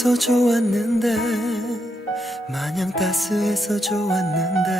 따스해서 좋았는데 마냥 따스해서 좋았는데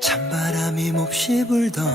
찬바람이 몹시 불던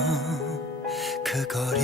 그 거리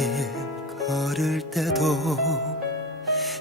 걸을 때도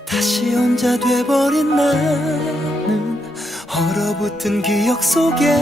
다시 혼자 돼버린 나는 얼어붙은 기억 속에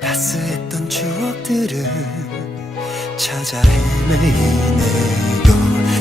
따스했던 추억들을 찾아 헤매이네요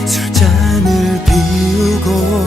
술잔을 비우고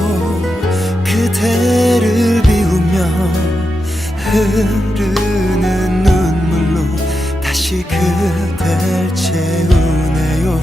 흐르는 눈물로 다시 그댈 채우네요.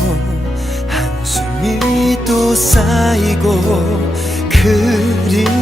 한숨이 또 쌓이고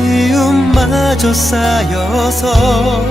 그리움마저 쌓여서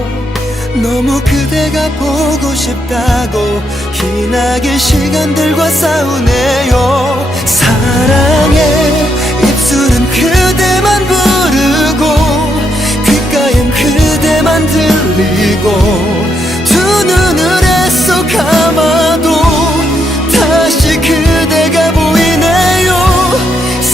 너무 그대가 보고 싶다고 기나긴 시간들과 싸우네요. 사랑해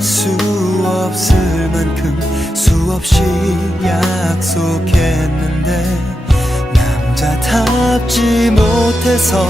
수 없을 만큼 수없이 약속했는데 남자답지 못해서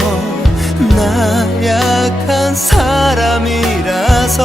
나 약한 사람이라서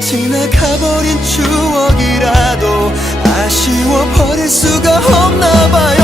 지나가버린 추억이라도 아쉬워 버릴 수가 없나 봐요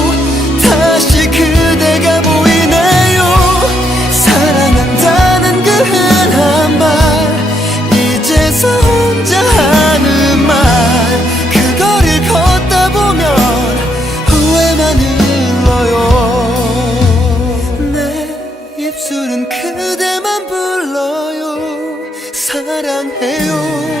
입술은 그대만 불러요. 사랑해요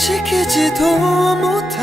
지키지도 못한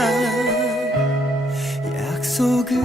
약속을